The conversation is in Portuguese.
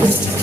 Thank